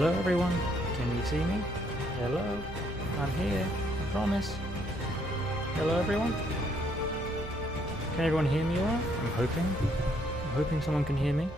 Hello? Everyone? Can you see me? Hello? I'm here. I promise. Hello, everyone? Can everyone hear me alright? I'm hoping. I'm hoping someone can hear me.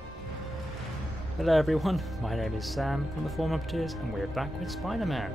Hello, everyone. My name is Sam from the Four Muppeteers, and we're back with Spider-Man.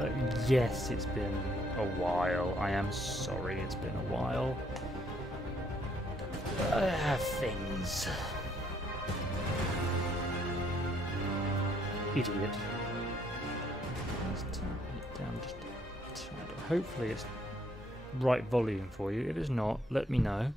Uh, yes, it's been a while. I am sorry it's been a while. Have things. Idiot. Let's turn it down just. Hopefully it's right volume for you. If it's not, let me know.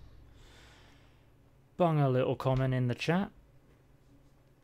Bung a little comment in the chat.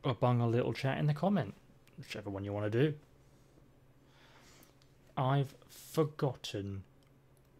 Or bung a little chat in the comment. Whichever one you want to do. I've forgotten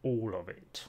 all of it.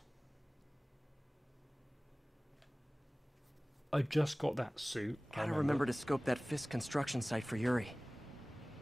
I just got that suit. Gotta remember to scope that Fisk construction site for Yuri.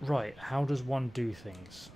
Right, how does one do things?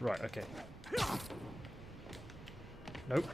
Right, okay. Nope.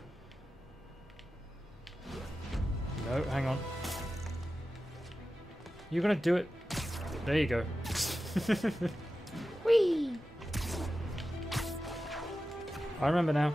No, hang on. You're gonna do it. There you go. Whee! I remember now.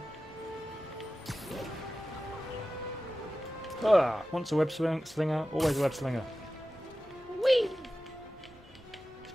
Ah, once a web slinger, always a web slinger.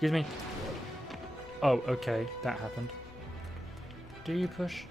Excuse me. Oh, okay, that happened. Do you push?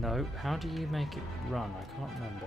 No. How do you make it run? I can't remember.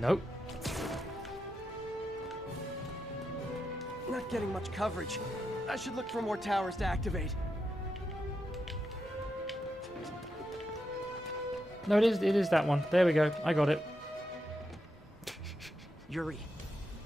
Nope. Not getting much coverage. I should look for more towers to activate. No, it is. It is that one. There we go. I got it. Yuri,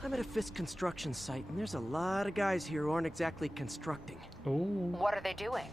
I'm at a Fisk construction site, and there's a lot of guys here who aren't exactly constructing. Ooh, What are they doing?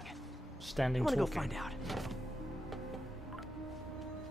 Standing I standing wanna go find out.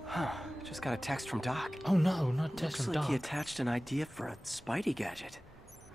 Huh. Just got a text from Doc. Oh no, not test Looks from like he dark. attached an idea for a Spidey gadget.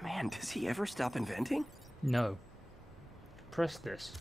Man, does he ever stop inventing? No. Press this.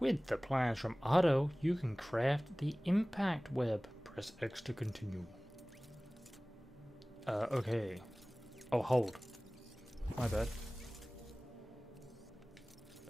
With the plans from Otto, you can craft the impact web. Press X to continue. Uh, okay. Oh, hold. My bad.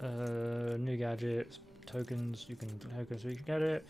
Uh, new gadgets, tokens, you can tokens, so you can get it.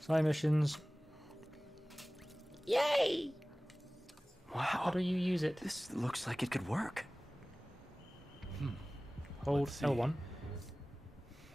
Side missions. Yay! Wow. How do you use it? This looks like it could work. Hold Let's. L1.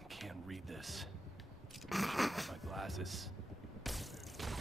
Can't read this. My glasses.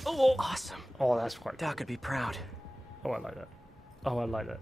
Oh, Awesome. oh, that's quite Doc would be proud. Oh, I like that. Oh, I like that.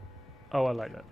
Oh, I like that.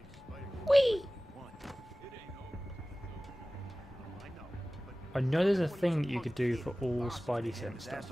I know there's a thing that you could do for all Spidey sense stuff.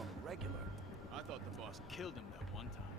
I thought the boss killed him that one time.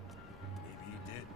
Maybe he did.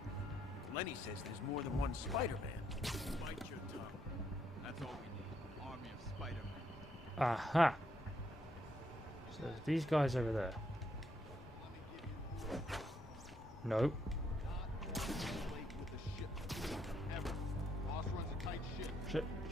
Lenny says there's more than one Spider-Man. Bite your tongue. That's all we need. Army of Spider-Man. Aha! So there's these guys over there. No.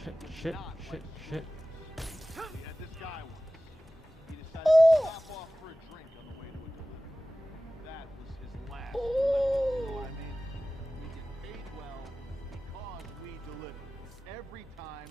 Because we deliver. Every time,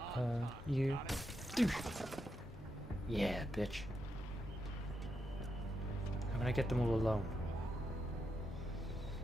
on Uh, time. you Got it? douche. Yeah, bitch. I'm gonna get them all alone.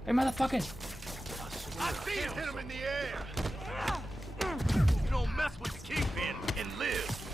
Hey, motherfuckers! I see him hit him in the air. Mess with the kingpin and live.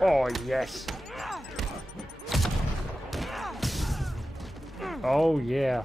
Oh, yes. Oh, yeah.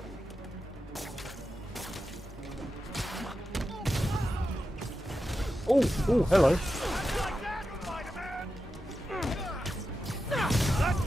Oh, oh, hello.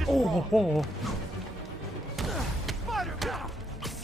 Oh, oh, oh.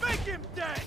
Make him dead!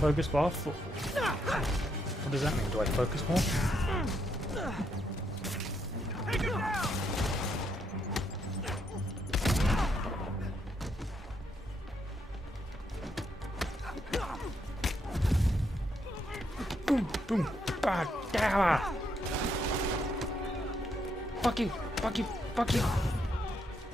Focus bar. What does that mean? Do I focus more?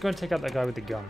Let's go and take out that guy with the gun.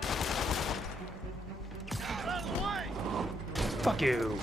Fuck you!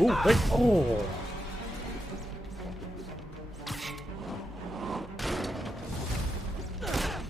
Oh, wait! Oh!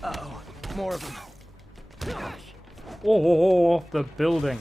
Uh-oh. More of them. Oh, oh, oh, off the building.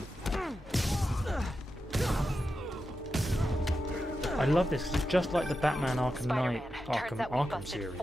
I love this. It's just like the Batman Arkham Knight, Arkham, turns out we Arkham series.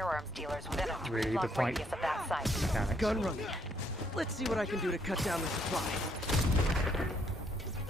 Four illegal firearms dealers within a three-block fight- radius of that site. Mechanics. Gun running. Let's see what I can do to cut down the supply.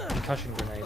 Concussion grenade.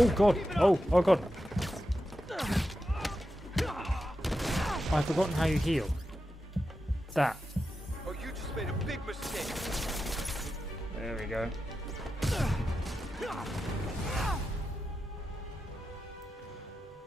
Oh god! Oh, oh god! I've forgotten how you heal. That. Oh, you just made a big mistake. There we go.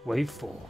Wave 4.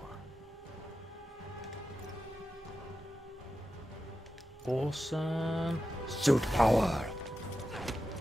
Awesome. Suit power.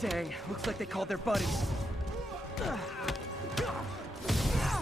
Dang, looks like they called their buddies.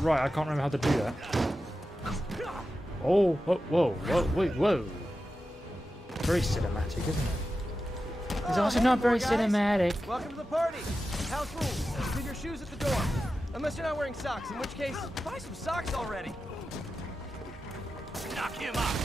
Right, I can't remember how to do that. Oh, whoa, whoa, whoa, wait, whoa. Very cinematic, isn't it? It's also not very cinematic. Welcome to the party. House rules. Leave your shoes at the door. Unless you're not wearing socks, in which case, buy some socks already. Knock him out.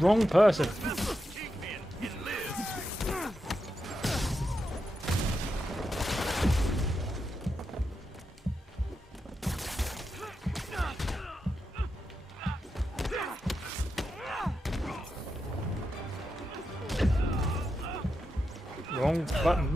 Wrong person.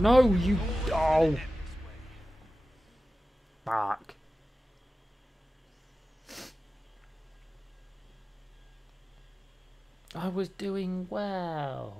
No, you. Oh. Fuck. I was doing well.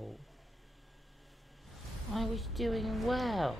I was doing well.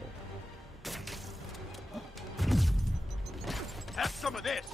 Have some of this.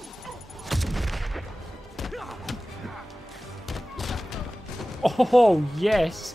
Oh, yes.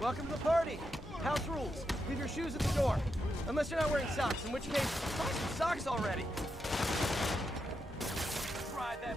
Welcome to the party. House rules. Leave your shoes at the door. Unless you're not wearing socks, in which case, buy some socks already. Try that.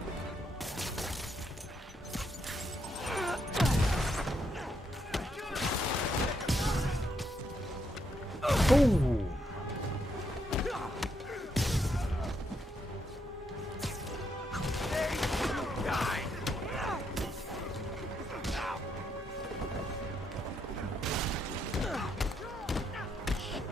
Boom.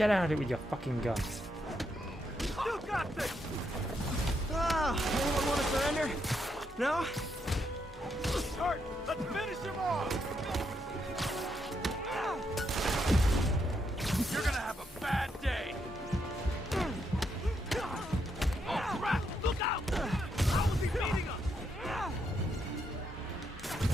Get out of it with your fucking guns. You got this. Ah, anyone want to surrender? No? Start. Let's finish him off.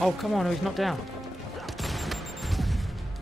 Oh, come on, he's not down.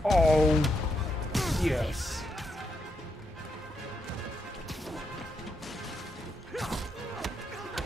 Oh, yes.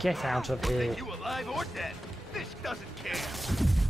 Get out of here. You alive or dead? This doesn't care.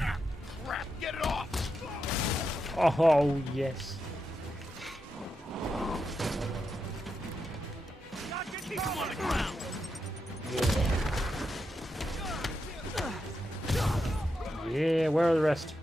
Ah, crap! Get it off! Oh, yes. Keep Yeah, where are the rest?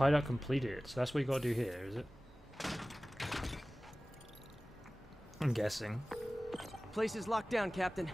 Fisk hideout completed. So that's what you gotta do here, is it? I'm guessing. Place is locked down, Captain.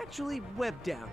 Actually, webbed down.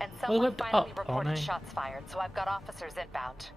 And someone look finally up, reported shots fired, so I've got officers inbound.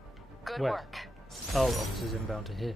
Good Where? work. Oh, officers inbound to here.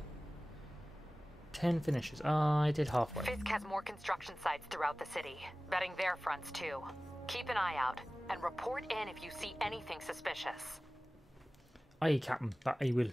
Ten finishes. Ah, I did halfway. Fisk has more construction sites throughout the city, betting their fronts too. Keep an eye out and report in if you see anything suspicious. Aye, Captain, that I will.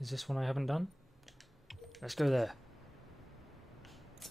Is this one I haven't done? Let's go there.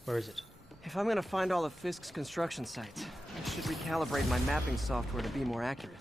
Where is it? If I'm gonna find all of Fisk's construction sites, I should recalibrate my mapping software to be more accurate.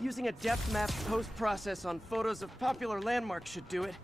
Using a depth map post-process on photos of popular landmarks should do it.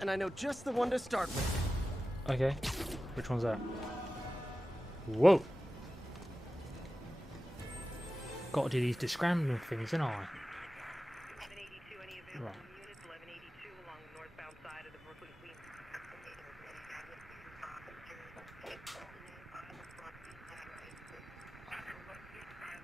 And I know just the one to start with. Okay. Which one's that? Whoa! Gotta do these descrambling things, ain't I? 1182, any available Right. units? 1182 along the northbound side of the Brooklyn Queens. On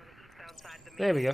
the eastbound side of the There we go.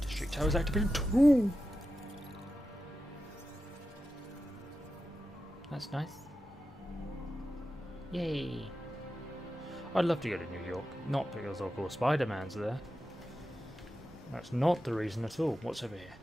District Towers activated. Ooh. That's nice. Yay. I'd love to go to New York. Not because, of course, Spider-Man's there. That's not the reason at all. What's over here?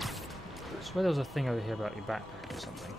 I swear there was a thing over here about your backpack or something.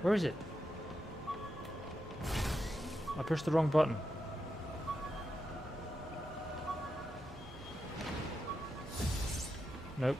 Where is it? I pushed the wrong button. Nope.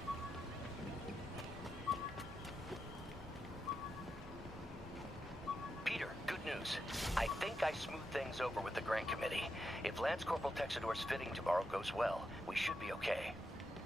Tomorrow goes well, we should be okay.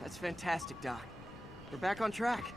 That's fantastic, Doc. We're back on track.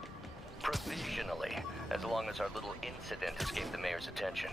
Provisionally, as long as our little incident escaped the mayor's attention.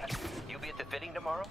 You'll be at the fitting tomorrow?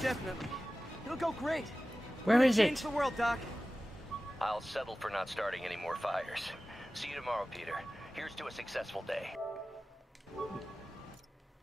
Definitely. It'll go great. Where We're is gonna change the world, Doc. I'll settle for not starting any more fires. See you tomorrow, Peter. Here's to a successful day.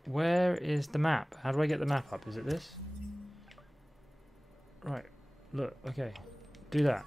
Where is the map? How do I get the map up? Is it this? Right. Look, okay. Do that.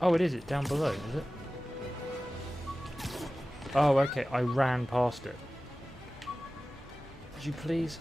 Oh, it is. It's down below, is it? Oh, okay. I ran past it. Would you please?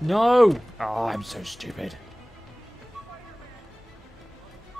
No! Oh, I'm so stupid.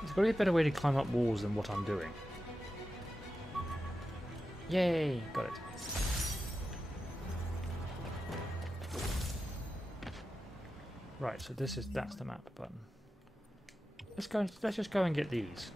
There's got to be a better way to climb up walls than what I'm doing. Yay! Got it. Right, so this is that's the map button. Let's go. Let's just go and get these.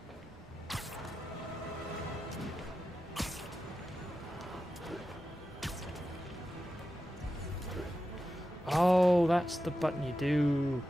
Oh, that's the button you do.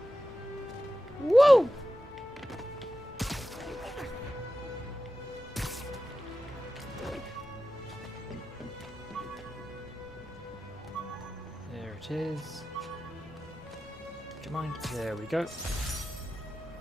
Woo! There it is. Do you mind? There we go.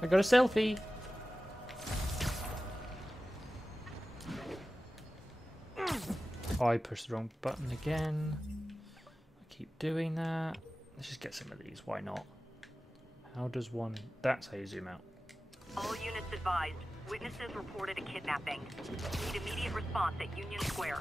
I got a selfie. I pushed the wrong button again. I keep doing that. Let's just get some of these. Why not? How does one? That's how you zoom out. All units advised. Witnesses reported a kidnapping. Need immediate response at Union Square.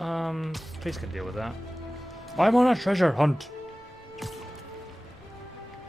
Um, please can deal with that. I'm on a treasure hunt.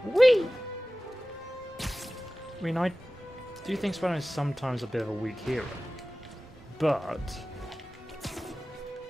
Wee. I mean, I do think Spider-Man is sometimes a bit of a weak hero, but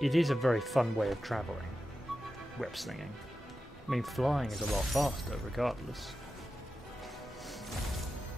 it is a very fun way of traveling. Web slinging. I mean, flying is a lot faster, regardless,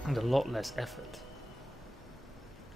and a lot less effort.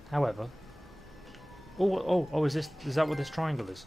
However, oh, oh, oh, is this is that what this triangle is?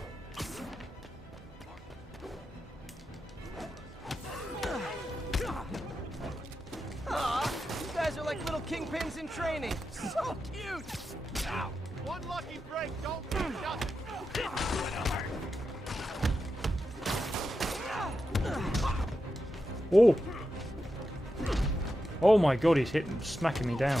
My god, he's hitting, smacking me down.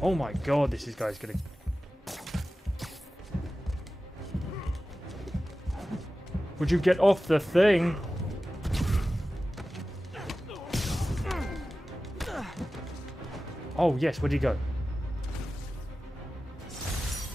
Oh my god, this is guy's gonna... Would you get off the thing? Oh yes, where'd he go?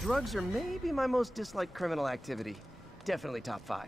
Drugs are maybe my most disliked criminal activity. Definitely top five.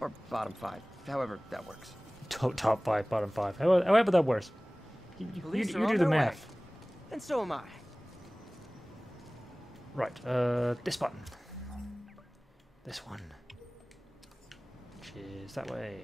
Or bottom five. However that works. Top, top five, bottom five. However, however that works. You, you- you do the their way. math. And so am I. Right, uh, this button. This one. Which is that way.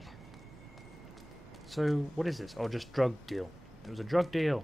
So, what is this? Oh, just drug deal. It was a drug deal.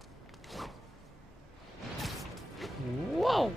Whoa!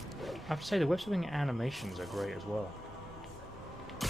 I have to say, the web swinging animations are great as well.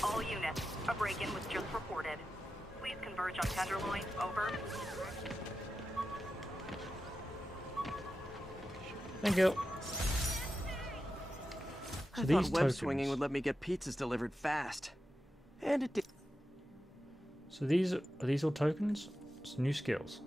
All units, a break-in was just reported. Please converge on Tenderloin. Over. Thank you. So I thought web tokens, swinging would let me get pizzas delivered fast. And it did. So these are these all tokens? It's new skills.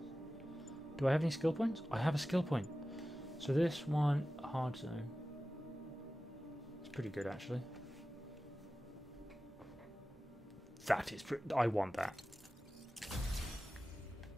Do I have any skill points? I have a skill point. So this one, hard zone. It's pretty good actually. That is pretty. I want that.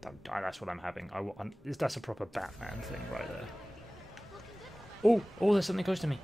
That- That's what I'm having. I want. That's a proper Batman thing right there. Oh, oh! There's something close to me.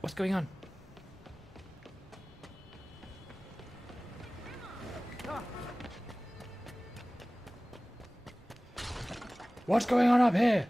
What's going on? What's going on up here?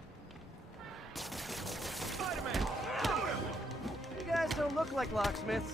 Like locksmiths.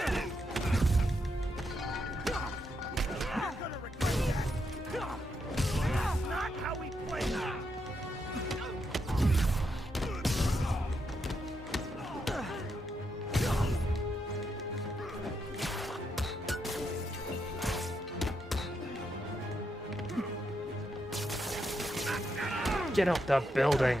Get up the building.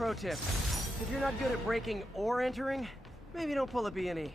Pro tip. If you're not good at breaking or entering, maybe don't pull a B and E.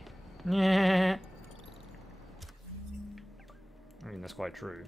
Yeah. I mean, that's quite true.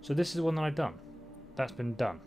So this is the one that I've done. That's been done.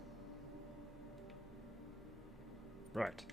Right.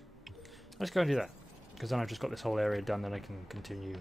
Let's go and do that. Because then I've just got this whole area done, then I can continue.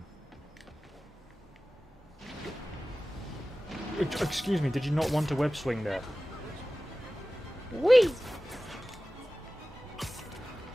Excuse me, did you not want a web swing there? Whee!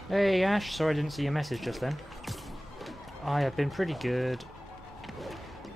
Hey Ash, sorry I didn't see your message just then. I have been pretty good.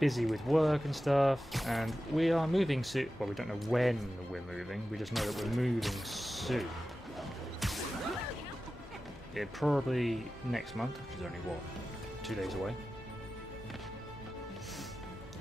Busy with work and stuff, and we are moving soon. Well, we don't know when we're moving, we just know that we're moving soon. Yeah, probably next month, which is only what, two days away.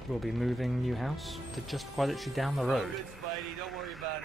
We'll be moving new house to just quite literally down the road. Spidey, don't worry about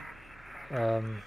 it. Um,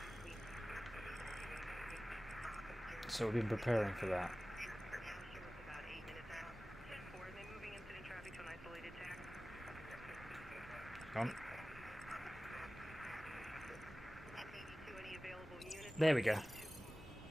so we've been preparing for that. Come. There we go.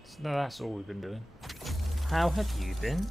So no, that's all we've been doing. How have you been?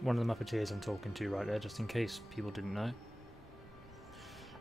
One of the Muppeteers I'm talking to right there, just in case people didn't know.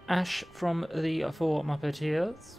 Ash from the Four Muppeteers.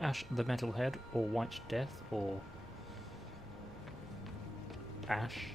Ash the Metalhead, or White Death, or Ash.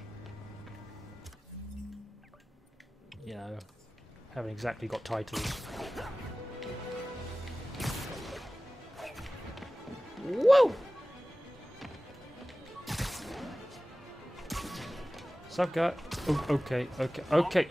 You know, haven't exactly got titles. Whoa! Sup, guy? Oh, okay, okay, okay.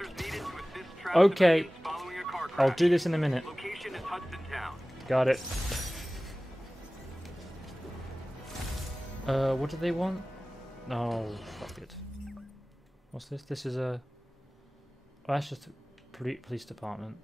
Okay. I'll do this in a minute. Location is Hudson Town. Got it. Uh, what do they want? No, fuck it. What's this? This is a. Oh, that's just a police department.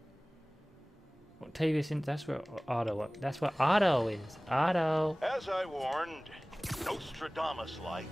Octavius, in, that's where Otto. That's where Otto is. Otto. As I warned, Nostradamus-like,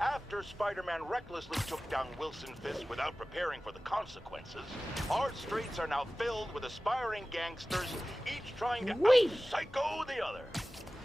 After Spider-Man recklessly took down Wilson Fisk without preparing for the consequences, our streets are now filled with aspiring gangsters, each trying to Whee! psycho the other.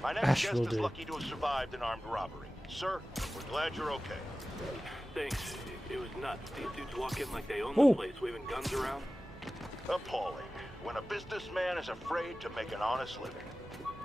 My next Ash guest will is do. lucky to have survived an armed robbery. Sir, we're glad you're okay. Thanks. It was nuts. These dudes walk in like they own Ooh. the place, waving guns around. Appalling. When a businessman is afraid to make an honest living.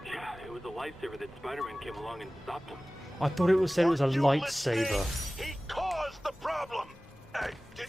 Yeah, it was a lifesaver that Spider-Man came along and stopped him. I thought it was said it was a lightsaber. listening? He caused the problem. Uh, did,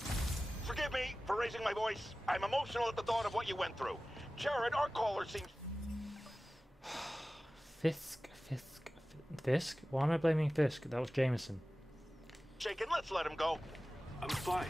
forgive me for raising my voice. I'm emotional at the thought of what you went through. Jared, our caller seems Fisk, Fisk, Fisk? Why am I blaming Fisk? That was Jameson. shaken. Let's let him go. I'm fine.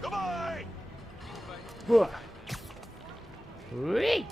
Goodbye. Whee!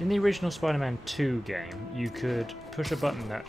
In the original Spider-Man 2 game, you could push a button that,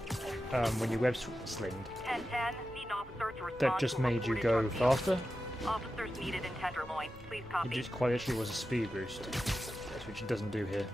um, when you web slinged, 1010, need an officer to respond that just made you go faster. Officers needed in Tenderloin. Please copy. It just quite literally was a speed boost, which it doesn't do here.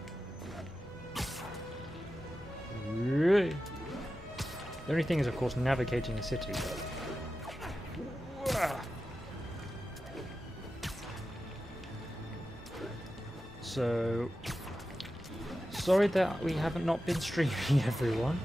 The only thing is, of course, navigating the city. So, sorry that we haven't not been streaming, everyone.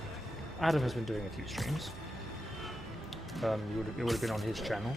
Adam has been doing a few streams. Um, it would have been on his channel.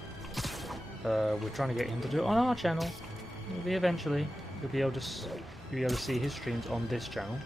Uh, we're trying to get him to do it on our channel. Maybe eventually you'll be able to you'll be able to see his streams on this channel.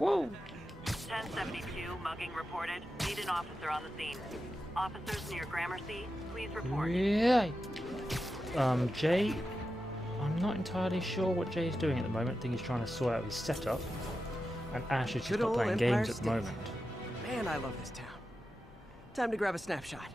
Whoa! 1072, mugging reported. Need an officer on the scene. Officers near Gramercy, please report. Yeah. Um, Jay, I'm not entirely sure what Jay is doing at the moment. I think he's trying to sort out his setup. And Ash is just not playing Empire games at the moment. Man, I love this town. Time to grab a snapshot.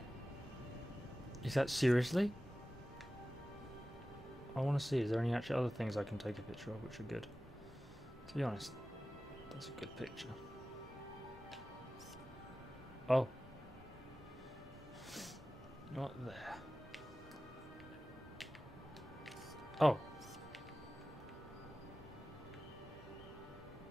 Is that seriously? I want to see. Is there any actual other things I can take a picture of which are good? To be honest, that's a good picture. Oh. Not there. Oh.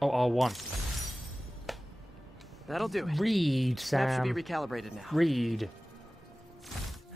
Oh, R1. That'll do it. Read, Snap should be recalibrated now. Read.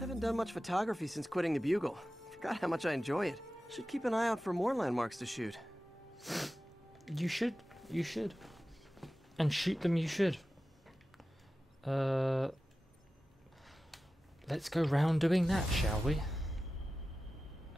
Haven't done much photography since quitting the Bugle. Forgot how much I enjoy it. Should keep an eye out for more landmarks to shoot. You should. You should. And shoot them you should. Uh, let's go round doing that, shall we?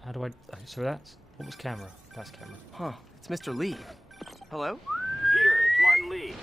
How do I... So that's... What was camera? That's camera. Huh, it's Mr. Lee. Hello? Peter, it's Martin Lee.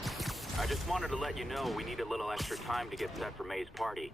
I just wanted to let you know we need a little extra time to get set for May's party.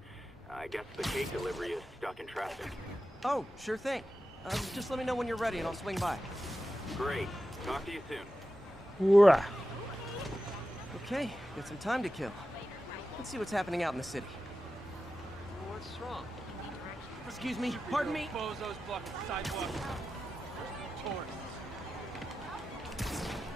I guess the cake delivery is stuck in traffic. Oh, sure thing. Uh, just let me know when you're ready and I'll swing by. Great. Talk to you soon. Wah! Okay, got some time to kill. Let's see what's happening out in the city. What's wrong? Excuse me, pardon me? Bozos blocking sidewalks. Tourists.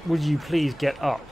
Would you please get up?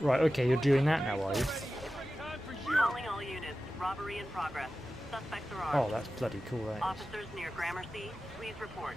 Right, okay, you're doing that now, are you? You. Calling all units. Robbery in progress. Suspects are Oh, that's bloody cool, that is. Officers near Gramercy, please report.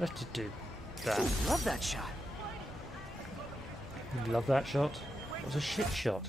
Let's just do that. Love that shot. Love that shot? It was a shit shot.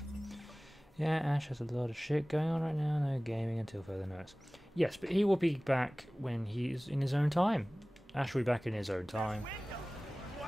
Yeah, Ash has a lot of shit going on right now. No gaming until further notice. Yes, but he will be back when he's in his own time. Ash will be back in his own time.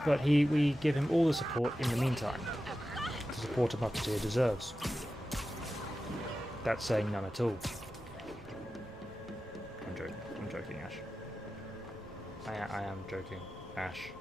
But he, we give him all the support in the meantime. To support to he deserves. That's saying none at all. I'm joking. I'm joking, Ash. I, I am joking. Ash.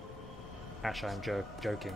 Ash, I am jo- joking.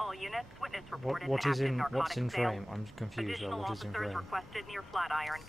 All units, witness reported what an is active in what's in sale. frame? I'm confused Additional about what is in officers frame. requested near Flatiron.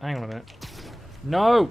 Hang on a minute. No!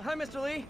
Hi, Mr. Lee.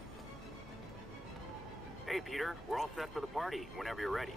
Hey, Peter, we're all set for the party whenever you're ready.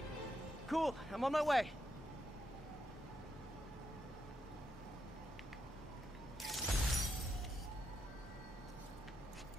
Cool, I'm on my way.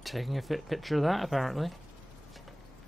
Taking a fit picture of that, apparently.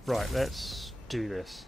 Right, let's do this.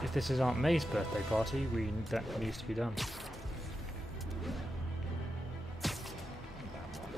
If this is Aunt May's birthday party, we that needs to be done.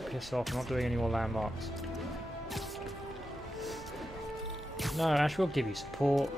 Piss off, I'm not doing any more landmarks. No, Ash we'll give you support.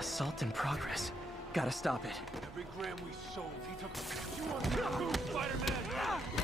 Assault in progress. Gotta stop it. Every gram we sold, he took. You want to move, Spider-Man?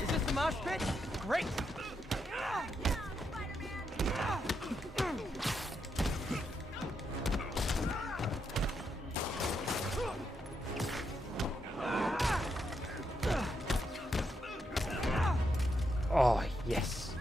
Is this the mosh pit? Great! Oh, yes.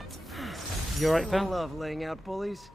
You alright, I pal? I love laying out bullies.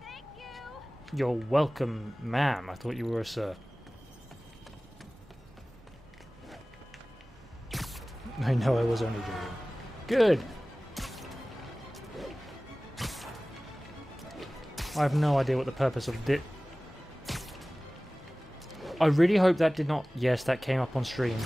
Thank You're welcome, ma'am. I thought you were a sir. I know I was only joking. Good! I have no idea what the purpose of it. I really hope that did not... Yes, that came up on stream.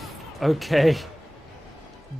Okay.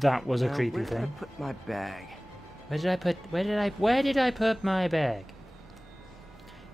That was a Now, creepy where did I put my bag? Where did I put... Where did I... Where did I put my bag?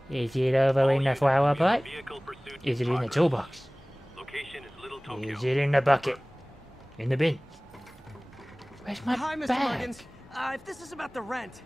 Is it over in the flower pot? Is it in the toolbox? Location is Little Tokyo. Is it in the bucket? In the bin? Where's my Hi, Mr. bag? Muggins. Uh, if this is about the rent,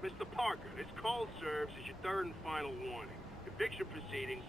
Mr. Parker, this call serves as your third and final warning. Eviction proceedings.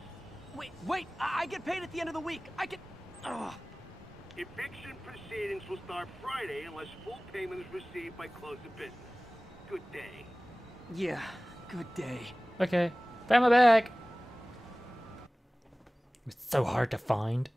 wait, wait! I, I get paid at the end of the week. I get. Ugh. Eviction proceedings will start Friday unless full payment is received by close of business. Good day. Yeah, good day. Okay. Found my bag! It's so hard to find.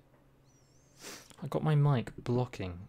I got my mic blocking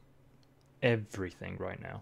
everything right now.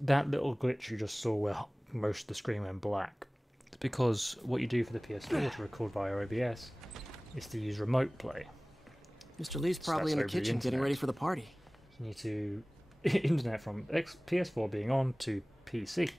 That little glitch you just saw where most of the screen went black. It's because what you do for the PS4 to record via OBS is to use remote play. Mr. Lee's So probably in the that's over the kitchen getting ready for the party. You need to internet from X- PS4 being on to PC.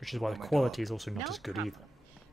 Which is why oh the quality is also not no as good problem. either.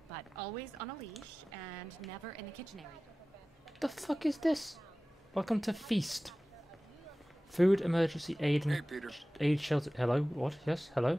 But always on a leash and never in the kitchen area. The fuck is this? Welcome to Feast. Food emergency aid and Peter. aid shelter. Hello? What? Yes? Hello?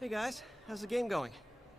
Hey guys, how's the game going?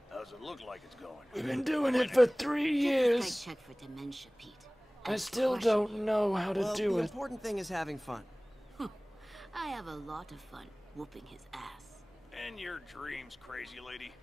How's it look like it's going? We've been doing it for three years. guy checked for dementia, Pete. I still don't know how to well, do the it. important thing is having fun. I have a lot of fun whooping his ass. And your dreams, crazy lady.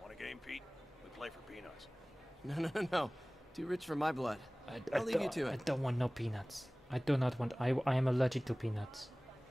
Want a game, Pete? We play for peanuts. No, no, no, no. Too rich for my blood. I, I'll leave you don't- to I don't want no peanuts. I do not want. I, I am allergic to peanuts.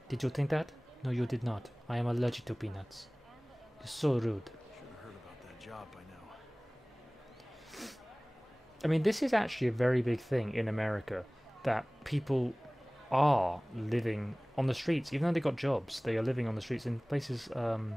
Did you think that? No, you did not. I am allergic to peanuts. You're so rude. Should have heard about that job by now. I mean, this is actually a very big thing in America that people are living on the streets, even though they got jobs. They are living on the streets in places um,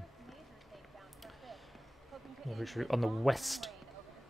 which on the west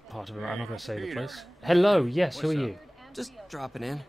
part of America. I'm not going to say the place. Hello, yes, who are you? Just dropping in.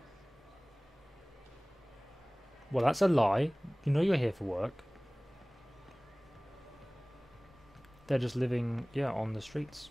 Well, that's a lie. You know you're here for work. They're just living, yeah, on the streets.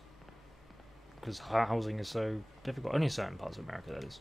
Because housing is so difficult. Only certain parts of America, that is.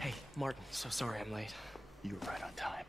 Hey, Martin, so sorry I'm late. You were right on time.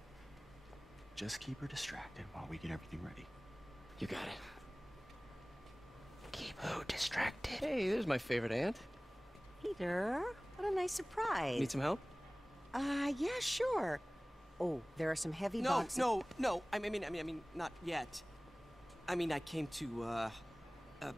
Just keep her distracted while we get everything ready. You got it. Keep who distracted? Hey, there's my favorite aunt. Peter, what a nice surprise. Need some help? Uh, yeah, sure. Oh, there are some heavy No, boxes. no, no. no. I mean, I mean, I mean, not yet. I mean, I came to, uh, uh,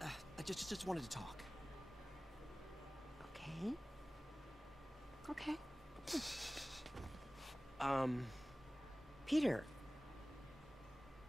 uh I just, just wanted to talk. Okay. Okay. Um, Peter,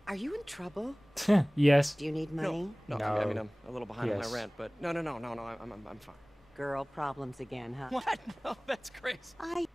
are you in trouble? yes. Do you need money? no, no. I, mean, I mean, No. I'm a little behind on my rent, but no, no, no, no, no. I'm, I'm, I'm fine. Girl problems again, huh? What? No, that's crazy. I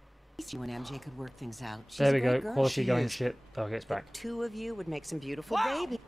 you and MJ could work things out. She's There a we great go. girl. Quality She going is. shit. Okay, it's back. Two of you would make some beautiful Wow. baby.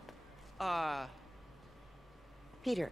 Uh, Peter,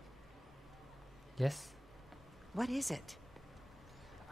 Yes? what is it?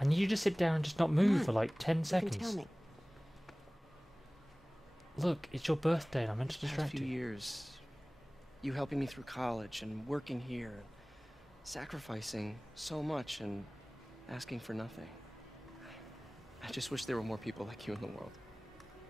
I need you to sit down and just not move for like 10 You can seconds. tell me. Look, it's your birthday and I meant to Past distract few you. years, you helping me through college and working here, sacrificing so much and asking for nothing. I just wish there were more people like you in the world.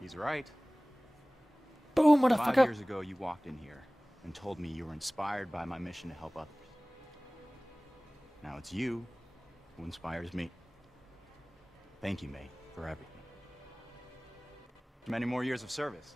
He's right. Boom, Five motherfucker! years ago, you walked in here and told me you were inspired by my mission to help others. Now it's you who inspires me. Thank you, mate, for everything. Many more years of service.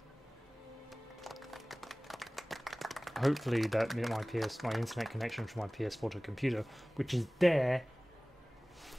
Hopefully that my PS, my internet connection from my PS4 to computer, which is there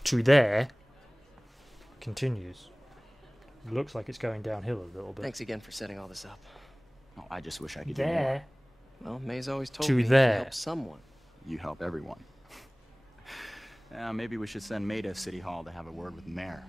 to there, continues. Looks like it's going downhill a little bit. Thanks again for setting all this up. Oh, I just wish I could do more. There Well, May's always told To me there. to help someone. You help everyone. Yeah, maybe we should send May to City Hall to have a word with the mayor.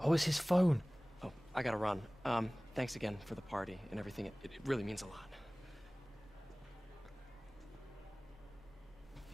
Oh, it's his phone. Oh, I gotta run. Um, thanks again for the party and everything. It, it really means a lot.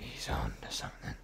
He's on to something.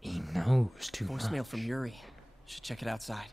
He knows too Voicemail much. from Yuri. Should check it outside.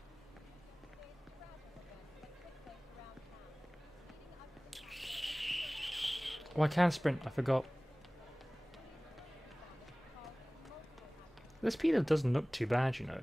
Oh, I can sprint. I forgot. This Peter doesn't look too bad, you know.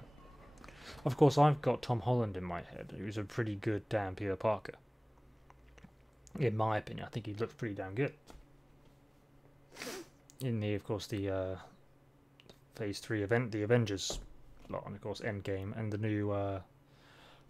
Of course, I've got Tom Holland in my head, who's a pretty good damn Peter Parker. In my opinion, I think he looks pretty damn good. In the, of course, the uh, Phase Three event, the Avengers lot, and of course Endgame, and the new uh,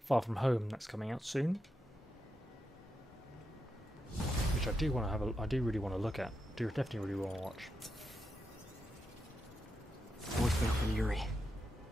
Far From Home that's coming out soon which I do want to have a, I do really want to look at. Do definitely really want to watch. Voicemail from Yuri.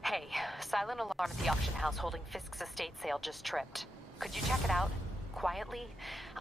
Hey, silent alarm at the auction house holding Fisk's estate sale just tripped. Could you check it out? Quietly?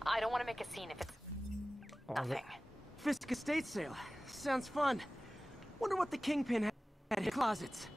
I don't want to make a scene if it's Oh, nothing. Fisk estate sale. Sounds fun. Wonder what the kingpin had in his closets.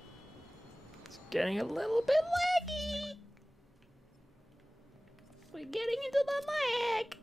It's getting a little bit laggy. We're getting into the lag.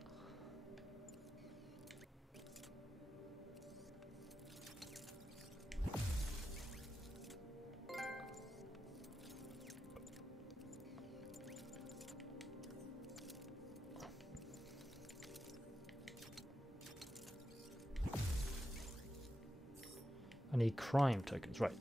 Crime tokens, right?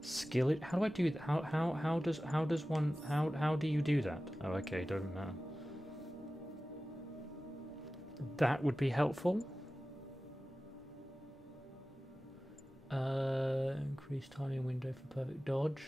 Skill it. How do I do that? How how how does how does one how how do you do that? Oh, okay, don't know. That would be helpful. Uh, increase timing window for perfect dodge.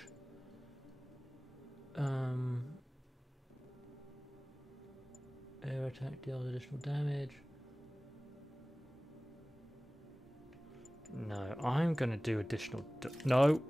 Um, air attack deals additional damage. No, I'm gonna do additional. Do no.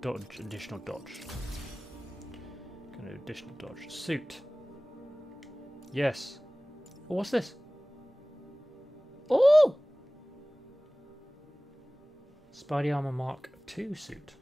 Dodge, additional dodge. Gonna do additional dodge. Suit. Yes. Oh, what's this? Oh! Spidey Armor Mark 2 suit.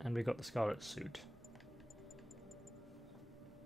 And we got the Scarlet suit.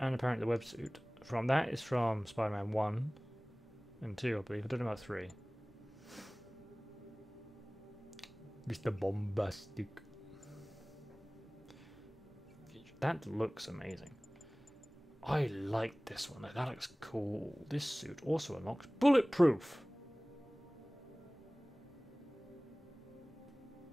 And apparently the web suit. From that is from Spider-Man 1 and 2, I believe. I don't know about 3. Mr. Bombastic. That looks amazing. I like this one. That looks cool. This suit also unlocks bulletproof.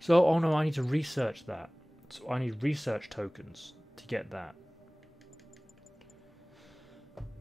So, oh no, I need to research that. So I need research tokens to get that.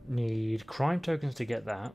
Need crime tokens to get that.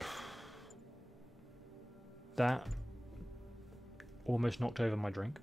That almost knocked over my drink.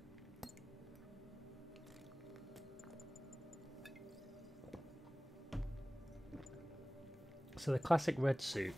So the classic red suit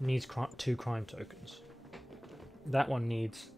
needs two crime tokens. That one needs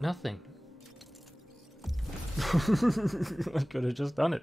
nothing. I could have just done it.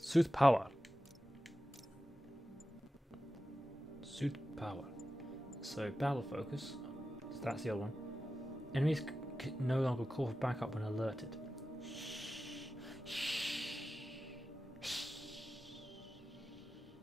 Suit power. Suit power. So battle focus. So that's the other one. Enemies no longer call for backup when alerted.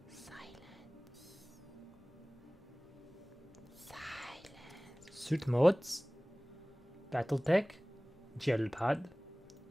Silence. Silence. Suit mods. Battletech. Gel pad.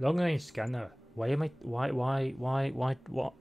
Long range scanner. Why am I why why why why what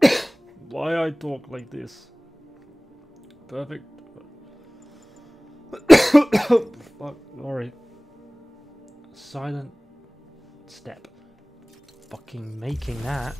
why I talk like this? Perfect. Fuck, sorry. Silent step. Fucking making that.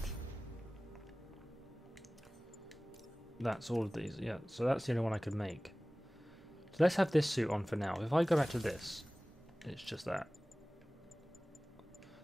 That's all of these, yeah. So that's the only one I could make. So let's have this suit on for now. If I go back to this, it's just that.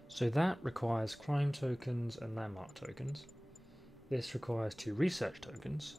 So that requires crime tokens and landmark tokens. This requires two research tokens.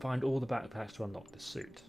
Find all the backpacks to unlock this suit.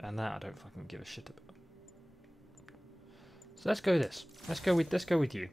And that I don't fucking give a shit about. So let's go this. Let's go with let's go with you.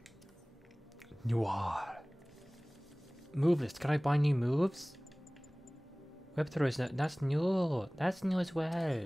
Noir. Move list. Can I buy new moves? Web throw is no, that's new. That's new as well.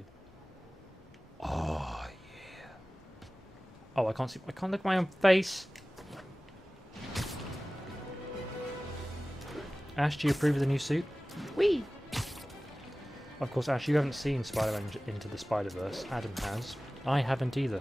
Oh yeah. Oh, I can't see. I can't look at my own face. Ash, do you approve of the new suit? Wee. Of course, Ash, you haven't seen Spider-Man Into the Spider-Verse. Adam has. I haven't either.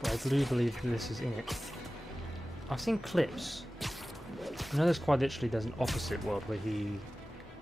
But I do believe this is in it. I've seen clips. I know there's quite literally there's an opposite world where he,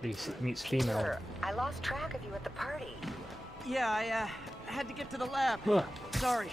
he meets female. Peter, I lost track of you at the party. Yeah, I uh, had to get to the lab. Huh. Sorry.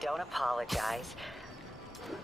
Don't apologize.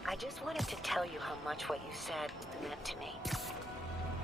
I just wanted to tell you how much what you said meant to me.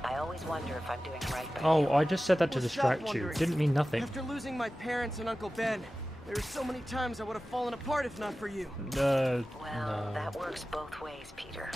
I always wonder if I'm doing right by Oh, you. I just said that to Well, distract stop you. Didn't mean nothing. After losing my parents and Uncle Ben, there were so many times I would have fallen apart if not for you. Uh, Well, no. that works both ways, Peter.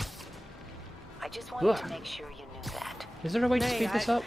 I just wanted Ugh. to make sure you knew that. Is there a way to May, speed this up?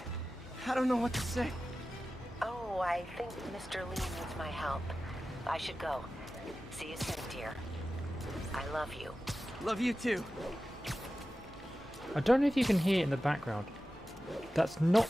I don't know what to say. Oh, I think Mr. Lee needs my help. I should go. See you soon, dear. I love you. Love you too. I don't know if you can hear it in the background. That's not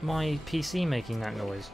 my PC making that noise.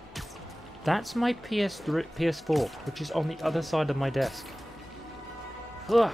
That's my PS3, PS4, which is on the other side of my desk. Ugh.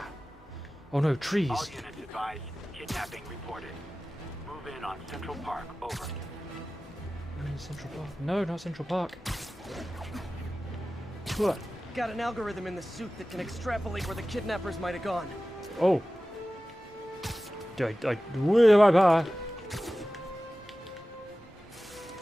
Oh no, trees. All. Kidnapping reported. Move in on Central Park. Over. We're Central Park. No, not Central Park. What? Got an algorithm in the suit that can extrapolate where the kidnappers might have gone. Oh. Do I, I, where am I? by?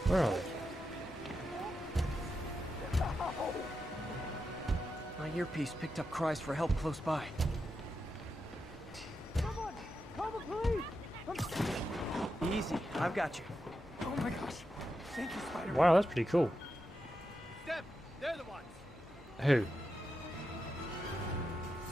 Where are they? My earpiece picked up cries for help close by. Easy, I've got you. Oh my gosh. Thank you, Spider-Man. Wow, that's pretty cool. Them, they're the ones. Who?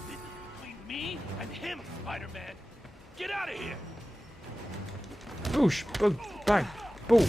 This is between me and him, Spider-Man. Get out of here. Boosh! Boom! Oh, bang! Boom!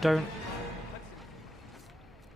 Don't...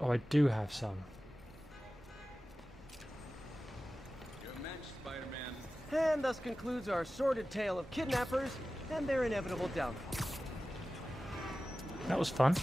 Oh, I do have some. And thus concludes our sordid tale of kidnappers and their inevitable downfall. That was fun.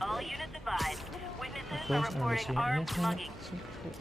All units advised. Witnesses Of are reporting armed anything. mugging.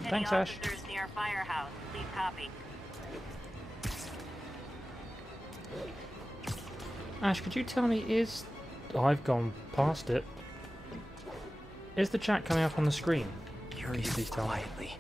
Any Thanks, Ash. officers near firehouse, please copy. Ash, could you tell me, is... I've gone past it. Is the chat coming up on the screen? Yuri's quietly.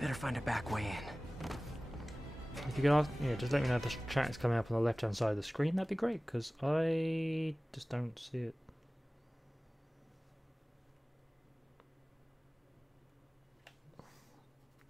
Better find a back way in. If you can ask, yeah, just let me know if the chat is coming up on the left-hand side of the screen. That'd be great, because I just don't see it.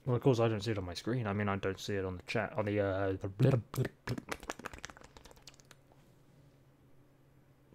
Well, of course, I don't see it on my screen. I mean, I don't see it on the chat, on the, uh,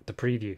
the preview.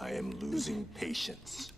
I am losing patience.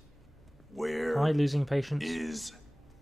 Where Am I losing patience? is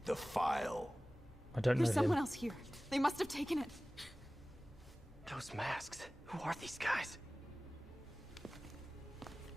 the file? I don't know There's someone him. else here. They must have taken it. Those masks. Who are these guys?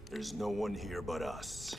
There's no one here but us.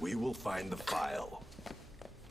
We will find the file,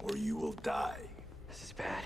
or you will die. This is bad.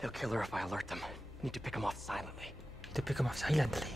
They'll kill her if I alert them. Need to pick them off silently. To pick them off silently.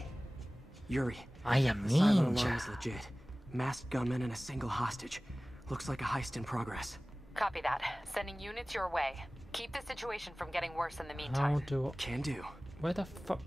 Yuri. I am the ninja. Silent is legit. Masked gunmen and a single hostage. Looks like a heist in progress. Copy that. Sending units your way. Keep the situation from getting worse in the meantime. How do? Can do. Where the fuck?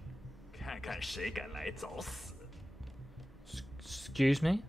Excuse me.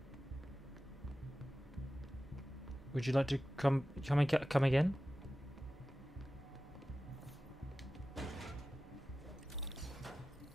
Would you like to come come and come again?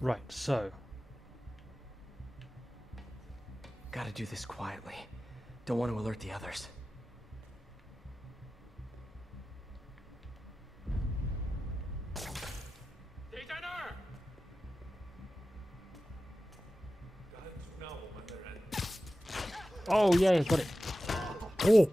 Right, so Gotta do this quietly. Don't want to alert the others. Oh yeah, got it. Oh,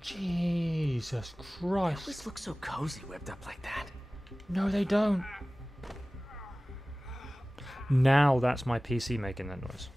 Jesus Christ! This looks so cozy whipped up like that. No, they don't. Now that's my PC making that noise.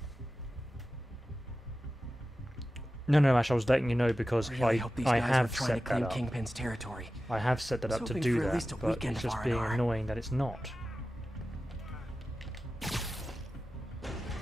No, no, Ash, I was letting you know because Really I I have set that up. Kingpin's territory. I have set that up to do that, but it's just being annoying that it's not.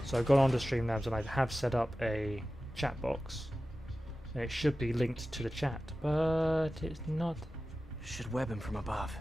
So I've gone on to Streamlabs and I have set up a chat box. It should be linked to the chat, but it's not. Should web him from above.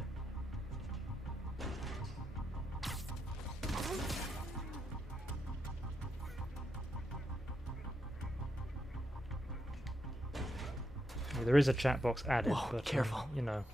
There is a chat box added, Whoa, but um, careful. Um, you know.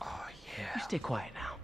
Oh yeah. You stay quiet now.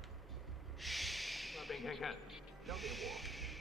Shh.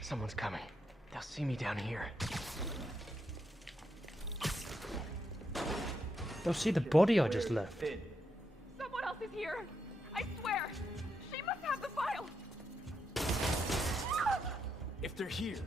Someone's coming. They'll see me down here. They'll see the body I just left is here. I swear, she must have the file. If they're here,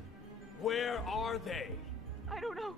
where are they? I don't know.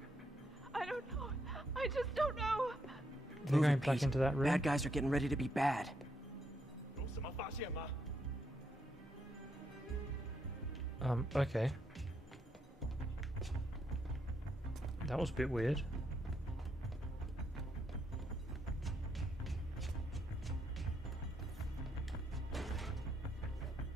I don't know. I just don't know. They're going back into that room. Bad guys are getting ready to be bad. Um, okay. That was a bit weird.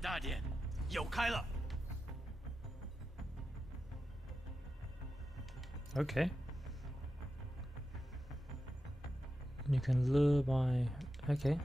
大点有开了。OK，你 can lure by OK。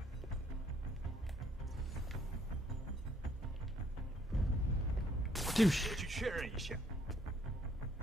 就是去确认一下，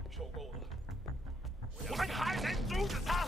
受够了，我们还能阻止他？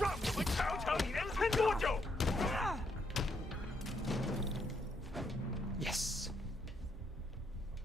让我们瞧瞧你能撑多久！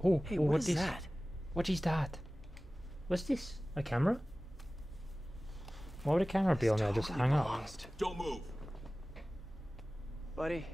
Oh, Hey, oh, what what is is that? What is that? What's this? A camera? Why would a camera be on there? Just hang up. Don't move. Buddy,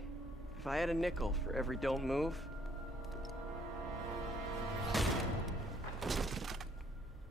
if I had a nickel for every don't move,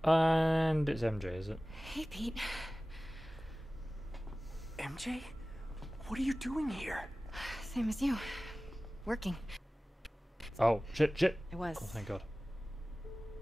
And it's MJ, is it? Hey, Pete. MJ? What are you doing here? Same as you. Working. Oh, shit, shit. I was. Oh, thank God.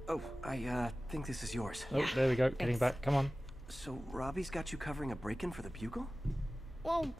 Oh, I uh think this is yours. Oh, there we go. Getting back. Come on. So Robbie's got you covering a break-in for the Bugle? Well,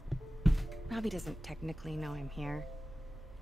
Robbie doesn't technically know I'm here.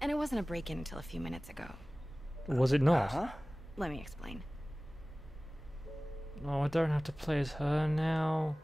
And it wasn't a break-in until a few minutes ago. Was it not? Huh? Let me explain. Oh, I don't have to play as her now.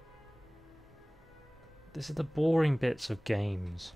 This is the boring bits of games.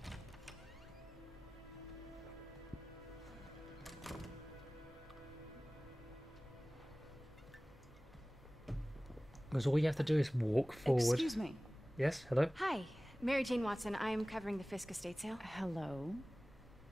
Because all you have to do is walk forward. Excuse me. Yes, hello? Hi, Mary Jane Watson. I'm covering the Fisk estate sale. Hello.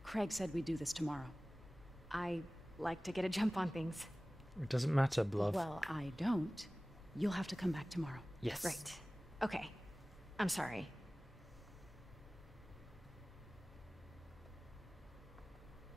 Craig said we'd do this tomorrow. I like to get a jump on things. It doesn't matter, love. Well, I don't. You'll have to come back tomorrow. yes. Right. Okay. I'm sorry.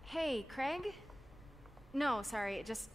Hey, Craig? No, sorry. It just.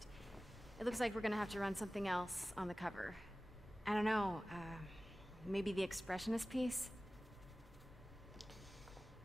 It looks like we're gonna have to run something else on the cover. I don't know. Uh, maybe the expressionist piece?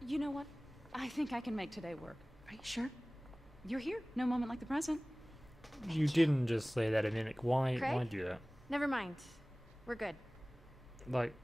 You know what? I think I can make today work. Are you sure? You're here. No moment like the present. You didn't just say that in mimic. Why? Craig? Why do that? Never mind. We're good. Like,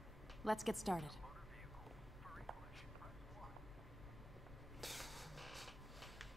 Let's get started.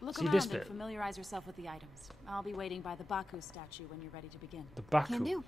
Look See around this and bit? familiarize yourself with the items. I'll be waiting by the Baku statue when you're ready to begin. the Baku.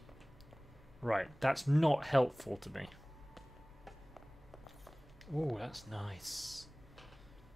Right, that's not helpful to me. Oh, that's nice.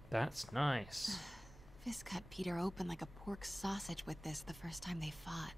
That's nice. Fisk cut Peter open like a pork sausage with this the first time they fought.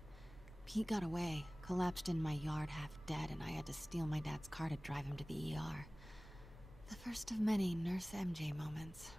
Pete got away, collapsed in my yard half dead, and I had to steal my dad's car to drive him to the ER. The first of many Nurse MJ moments.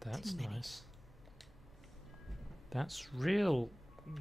That's nice. That's real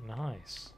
nice.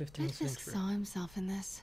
15th Did Fisk century. saw himself in this?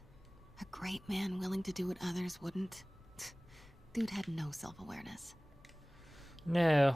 A great man willing to do what others wouldn't? Dude had no self-awareness. No.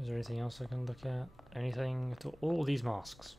Is there anything else I can look at? Anything at all? All these masks.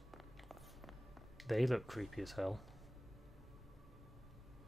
They look creepy as hell.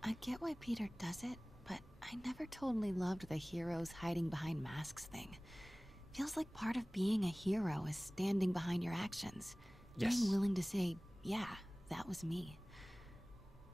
I get why Peter does it, but I never totally loved the heroes hiding behind masks thing. Feels like part of being a hero is standing behind your actions. Yes. Being willing to say, yeah, that was me.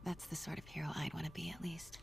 That's the sort of hero I'd want to be, at least.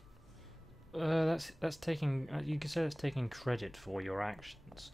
Uh, that's that's taking. Uh, you could say that's taking credit for your actions.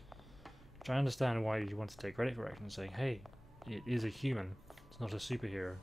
Which I understand why you want to take credit for actions, saying, "Hey, it is a human. It's not a superhero."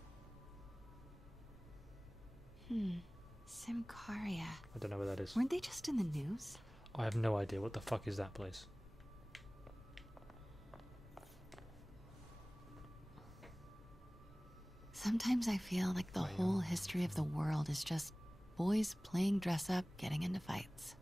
Hmm. Symkaria. I don't know where that is. Weren't they just in the news? I have no idea. What the fuck is that place? Sometimes I feel like the whole history of the world is just boys playing dress up, getting into fights.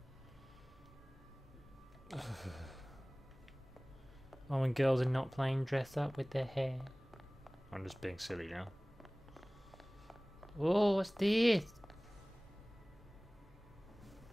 Oh, and girls are not playing dress up with their hair. I'm just being silly now. Oh, what's this?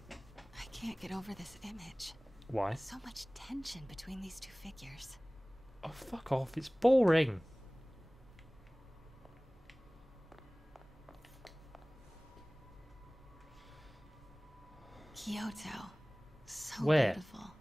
I can't get over this image. Why? So much tension between these two figures. Oh, fuck off. It's boring. Kyoto. So Where? beautiful.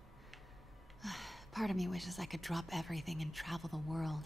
Part of me wishes I could drop everything and travel the world.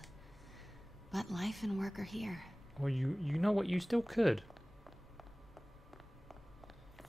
But life and work are here. Well, you you know what? You still could.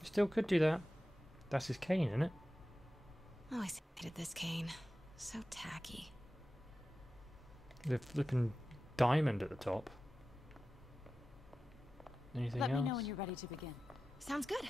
You still could do that. That's his cane, isn't it? Oh, I hated this cane. So tacky. The flipping diamond at the top. Anything Let else? me know when you're ready to begin. Sounds good.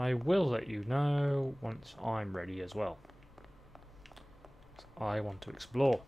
I will let you know once I'm ready as well. I want to explore.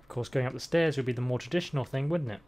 Of course, going up the stairs would be the more traditional thing, wouldn't it?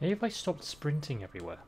Maybe if I stopped sprinting everywhere.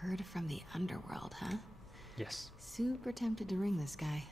Heard from the underworld, huh? Yes. Super tempted to ring this guy.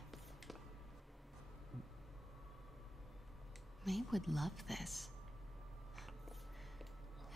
May would love this.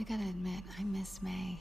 I gotta admit, I miss May.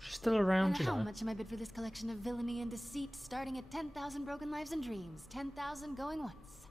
She's still around, And you how much am I bid for this collection of villainy and deceit, starting at 10,000 broken lives and dreams, 10,000 going once?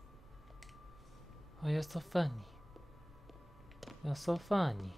Oh, you're so funny. You're so funny.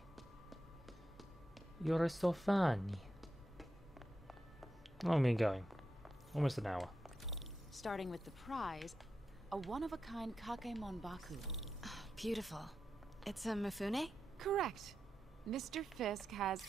You're so funny. How long have we been going? Almost an hour. Starting with the prize, a one-of-a-kind Kakiemon Baku. Beautiful. It's a Mifune? Correct. Mr. Fisk has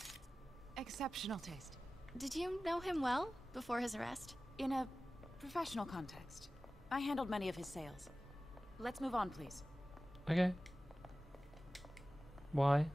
exceptional taste. Did you know him well before his arrest? In a professional context. I handled many of his sales. Let's move on, please. Okay. Why?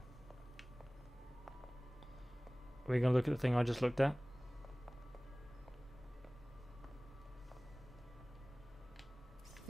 we gonna look at the thing I just looked at?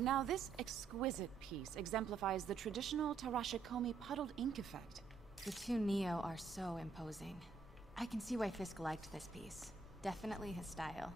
Now, this exquisite piece exemplifies the traditional Tarashikomi puddled ink effect. The two Nio are so imposing. I can see why Fisk liked this piece. Definitely his style.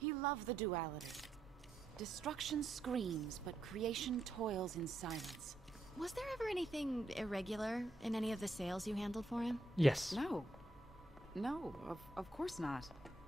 He loved the duality. Destruction screams, but creation toils in silence. Was there ever anything irregular in any of the sales you handled for him? Yes. No. No, of, of course not.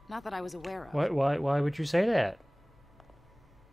Not that I was aware of. Why, why, why would you say that?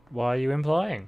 Why are you implying?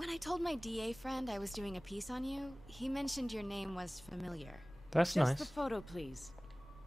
When I told my DA friend I was doing a piece on you, he mentioned your name was familiar. That's Just nice. the photo, please.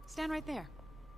Stand right there.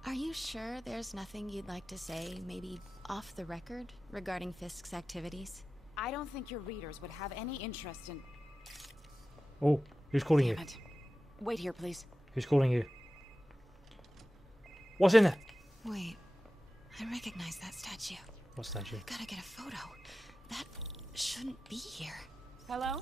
Are you sure there's nothing you'd like to say, maybe off the record, regarding Fisk's activities? I don't think your readers would have any interest in... Oh, who's calling Damn you? it. Wait here, please. Who's calling you? What's in there? Wait, I recognize that statue. What statue? Gotta get a photo. That shouldn't be here. Hello?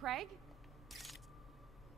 Craig?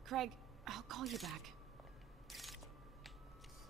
Craig, I'll call you back.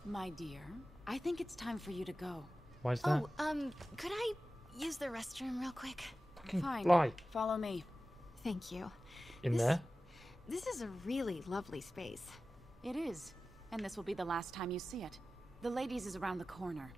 My dear, I think it's time for you to go. Why is that? Oh, um, could I use the restroom real quick? Fine. lie. Follow me. Thank you. In this- there? This is a really lovely space. It is. And this will be the last time you see it. The ladies is around the corner.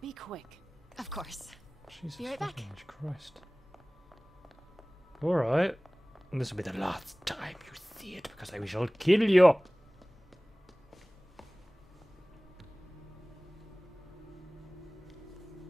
Be quick. Of course. Jesus Be right back. fucking Christ. Alright. This will be the last time you see it because I shall kill you.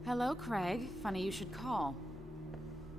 Hello, Craig. Funny you should call.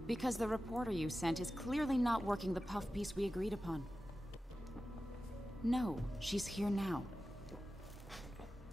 Because the reporter you sent is clearly not working the puff piece we agreed upon. No, she's here now.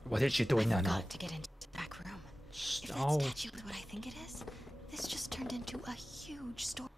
What is she doing I now? forgot to get into the back room. If that statue is what I think it is, this just turned into a huge story.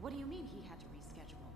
What do you mean he had to reschedule?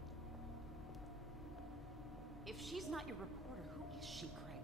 If she's not your reporter, who is she, Craig?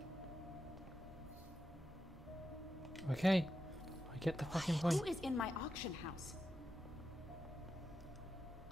Okay. I get the fucking point. Who is in my auction house?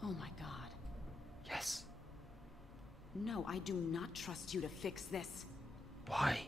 Oh my god. Yes. No, I do not trust you to fix this. Why?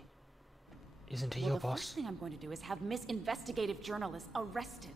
Isn't he well, your the boss? first thing I'm going to do is have Miss Investigative Journalist arrested.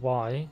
Why?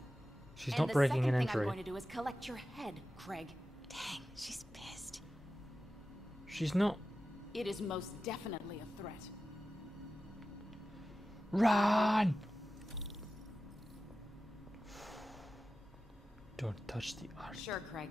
She's and not the breaking second an thing entry. I'm going to do is collect your head, Craig. Dang, she's pissed. She's not. It is most definitely a threat. Run! Don't touch the art. Sure, Craig.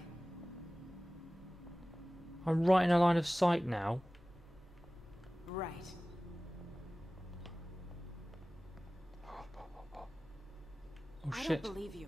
I'm right in a line of sight now. Right. Oh, oh, oh, oh. I shit. don't believe you.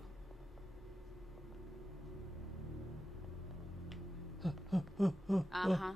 Uh-huh.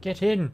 Get in.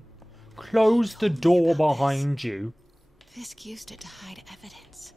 Close the door behind you. Fisk used it to hide evidence.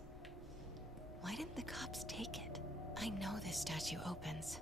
Why didn't the cops take it? I know this statue opens.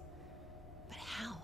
But how?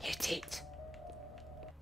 Hit it.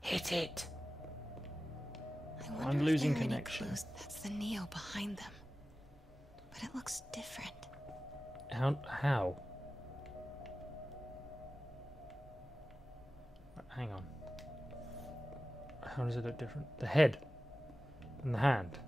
Hit it. I wonder I'm if losing there are any connection. clues That's the Nio behind them. But it looks different. How? How? Hang on. How does it look different? The head and the hand.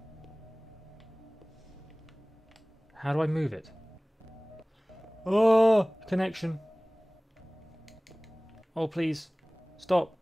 How do I move it? Oh, connection. Oh, please. Stop.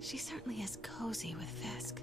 She certainly is cozy with Fisk.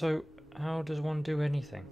So, how does one do anything?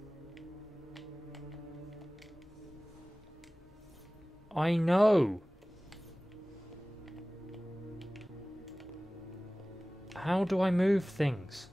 I know! How do I move things?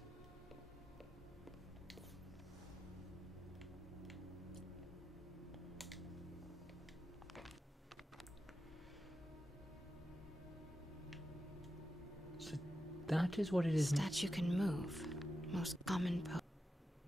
So that is what it is. Statue can move. Most common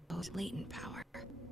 pose, latent power.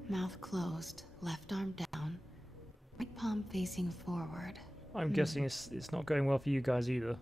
Mouth closed, left arm down, right palm facing forward. I'm guessing it's it's not going well for you guys either.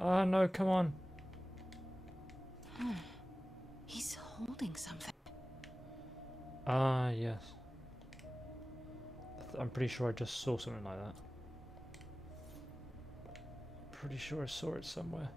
Ah, no, come on. Hmm. He's holding something. Ah, yes. I'm pretty sure I just saw something like that. Pretty sure I saw it somewhere.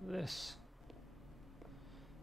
This.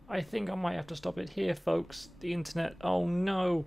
I think I might have to stop it here, folks. The internet. Oh no!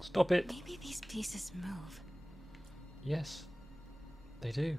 Stop it. Maybe these pieces move. Yes, they do.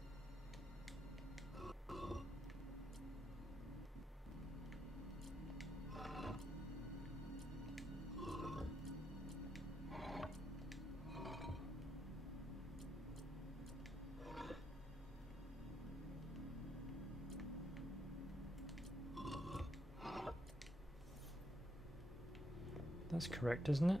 That's correct, isn't it?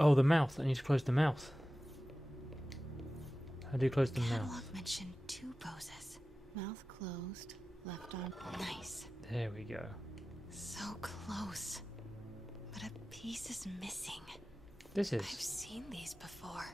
Oh, the mouth. I need to close the mouth. How do you close the mouth? Catalog mentioned two poses. Mouth closed, left arm. Nice. There we go. So close. But a piece is missing. This is. I've seen these before.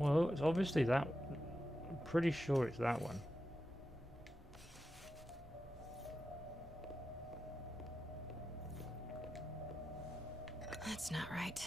Well, it's obviously that. I'm pretty sure it's that one. Not right.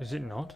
Is it not?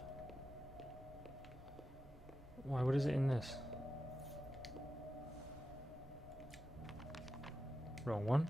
Why, what is it in this? Wrong one.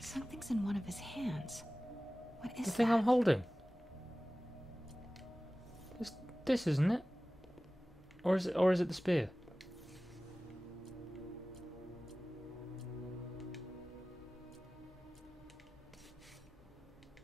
Something's in one of his hands. What is The thing that? I'm holding. It's this, isn't it? Or is it, or is it the spear?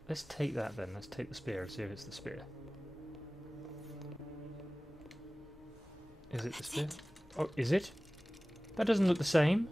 Let's take that then. Let's take the spear and see if it's the spear. Is it the spear? Oh, is it? That doesn't look the same.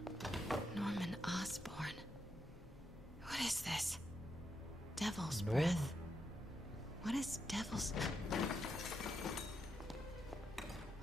Norman Osborn. What is this? Devil's Norman. breath. What is devil's...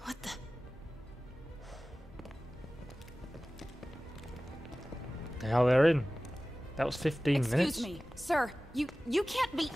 What the... Now they're in. That was 15 Excuse minutes. me, Sir, you you can't be.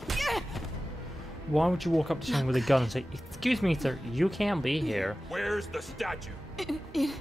Why would you walk up to someone with a gun and say, "Excuse me, sir, you can't be here"? Where's the statue? In in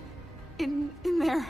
in, in there.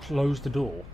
Close the door.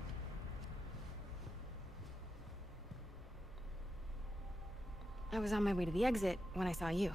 I was on my way to the exit when I saw you.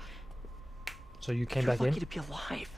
So you came You're back lucky in. to be alive.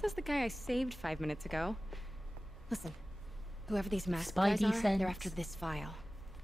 Says the guy I saved five minutes ago. Listen, whoever these masked guys Spidey are, sense. they're after this file.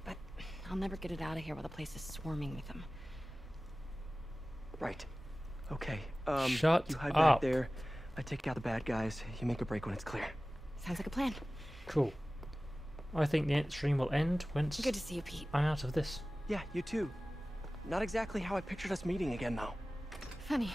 But I'll never get it out of here while the place is swarming with them. Right. Okay. Um, Shut you hide up. back there. I take out the bad guys. You make a break when it's clear. Sounds like a plan. Cool. I think the stream will end once Good to see you, Pete. I'm out of this. Yeah, you too. Not exactly how I pictured us meeting again, though. Funny.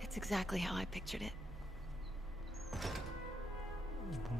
It's exactly how I pictured it.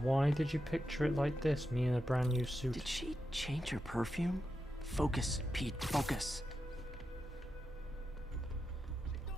Why did you picture it like this? Me in a brand new suit. Did she change her perfume? Focus, Pete. Focus.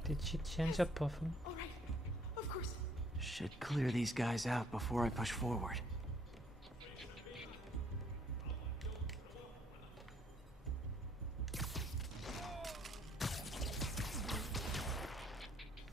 Did she change her perfume? Alright, Of course. Should clear these guys out before I push forward.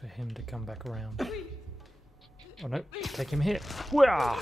For him to come back around. Oh no, take him here. Wah!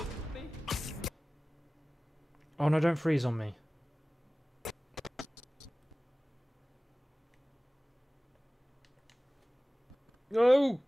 Oh no, don't freeze on me. No!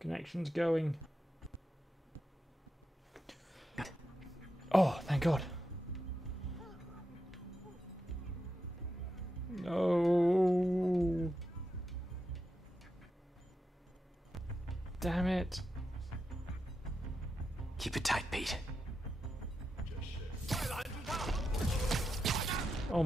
Connection's going. Oh, thank God.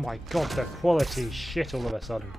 My god, the quality shit all of a sudden.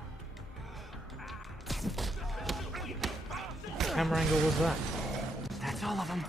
Camera angle was that? That's all of them.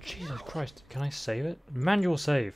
Jesus Christ, can I save it? Manual save.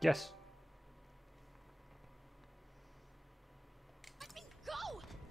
Yes.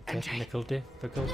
Technical difficult.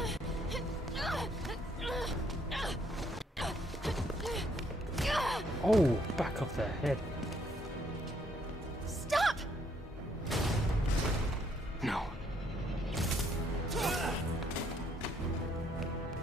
Oh, back off their head. Stop! No.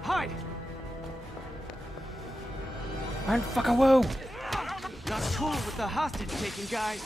Hide! And fuck a whoa! Not cool with the hostage taking, guys.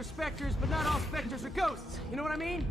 Are specters, but not all specters are ghosts. You know what I mean?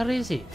Hell is it?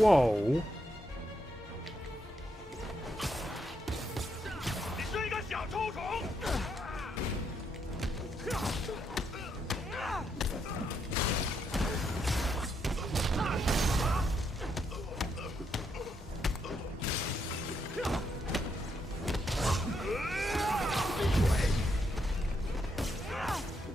Whoa.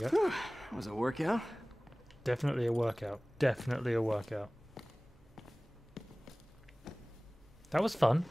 There we go. That was a workout. Definitely a workout. Definitely a workout. That was fun.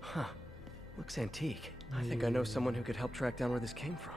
Huh. Looks antique. I think I know someone who could help track down where this came from.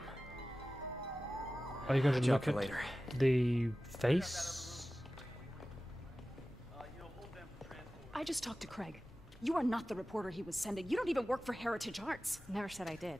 Are you going to look for at later. the face? I just talked to Craig. You are not the reporter he was sending. You don't even work for Heritage Arts. Never said I did.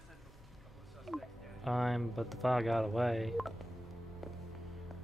I'm, but the fire got away.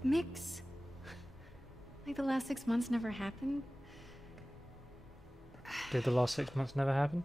Mix? Like the last six months never happened? Did the last six months never happen?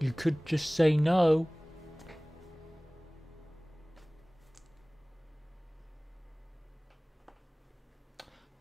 You could just say no.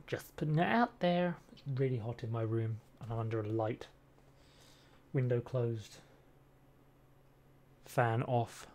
Just putting it out there. It's really hot in my room and I'm under a light. Window closed. Fan off.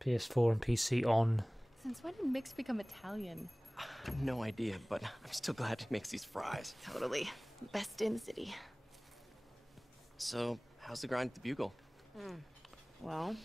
PS4 and PC on. Since when did Mix become Italian? No idea, but I'm still glad he makes these fries. Totally. Best in the city. So, how's the grind at the Bugle? Hmm. Well,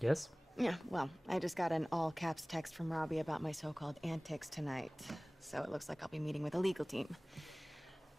Yes? yeah, well, I just got an all caps text from Robbie about my so called antics tonight. So it looks like I'll be meeting with a legal team.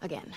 Again.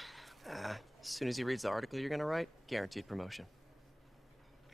Uh, as soon as he reads the article you're gonna write, guaranteed promotion.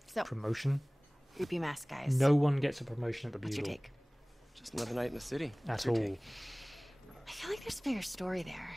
So, Promotion? creepy mask guys. No one gets a promotion at the What's your take? Just another night in the city. At What's all. take? I feel like there's a bigger story there.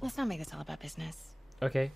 Let's not make this all about business. Okay.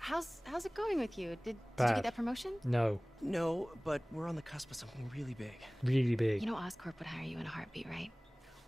How's how's it going with you? Did, did you get that promotion? No. No, but we're on the cusp of something really big. Really big. You know Oscorp would hire you in a heartbeat, right?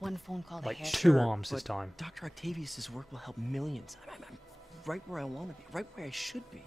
One phone call Like Harry. two arms this time. Dr. Octavius's work will help millions. I'm, I'm, I'm right where I want to be, right where I should be.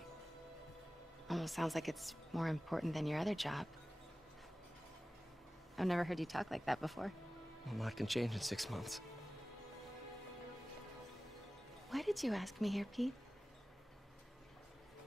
Almost sounds like it's more important than your other job. I've never heard you talk like that before. A lot can change in six months. Why did you ask me here, Pete?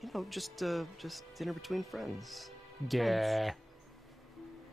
You know, just uh, just dinner between friends. Yeah.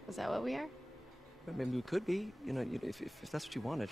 Is that what we are? But maybe we could be. You know, if, if, if that's what you wanted.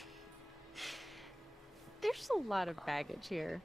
There's a lot of baggage here.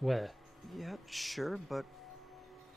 Where? Yeah, sure, but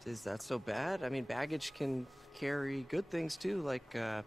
is that so bad? I mean, baggage can carry good things too, like uh,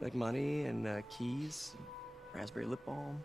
like money and uh, keys, raspberry lip balm.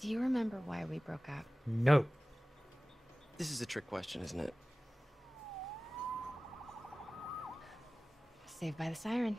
Do you remember why we broke up? No. This is a trick question, isn't it? Saved by the siren.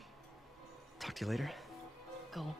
Talk to you later. Go.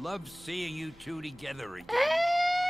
Love seeing you two together again.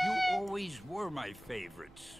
You always were my favorites.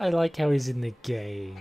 I like how he's in the game.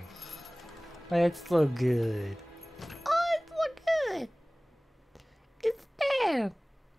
That's so good. Oh, it's look good. It's Stan.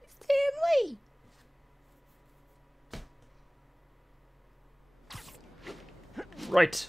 It's Stan Lee. Right.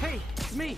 Hey, it's me.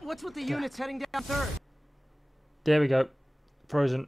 What's with the units heading down third? There we go. Frozen.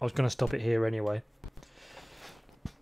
I was going to stop it here anyway.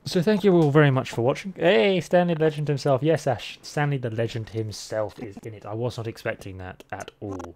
So thank you all very much for watching. Hey, Stan Lee the Legend himself. Yes, Ash. Stan Lee the Legend himself is in it. I was not expecting that at all.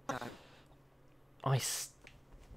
I, s-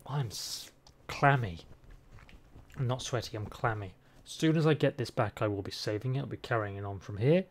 I'm s- clammy. I'm not sweaty. I'm clammy. As soon as I get this back, I will be saving it. I'll be carrying it on from here.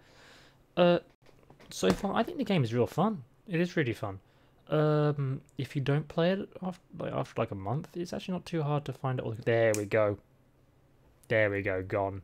Uh, so far, I think the game is real fun. It is really fun. Um, if you don't play it after like, after like a month, it's actually not too hard to find it. There we go. There we go. Gone.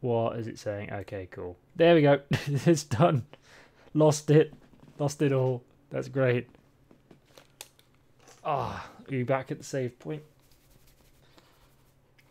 What is it saying? Okay, cool. There we go. it's done. Lost it. Lost it all. That's great. Ah, are you back at the save point?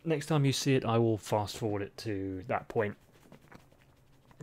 Next time you see it, I will fast forward it to that point.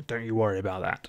Don't you worry about that.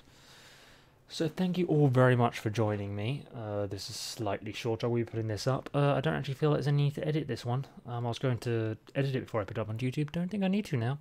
So thank you all very much for joining me. Uh, this is slightly shorter. We're putting this up. Uh, I don't actually feel there's any need to edit this one. Um, I was going to edit it before I put it up on YouTube. Don't think I need to now,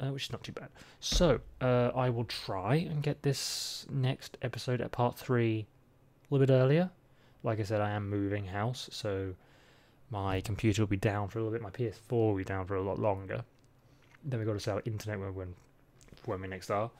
uh, which is not too bad. So uh, I will try and get this next episode at part three a little bit earlier. Like I said, I am moving house, so my computer will be down for a little bit. My PS4 will be down for a lot longer. Then we've got to sell internet when when, when we next are.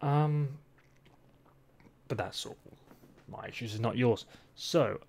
Um, but that's all. My issues is not yours. So,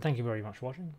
thank you very much for watching,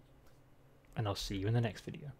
and I'll see you in the next video.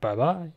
Bye bye.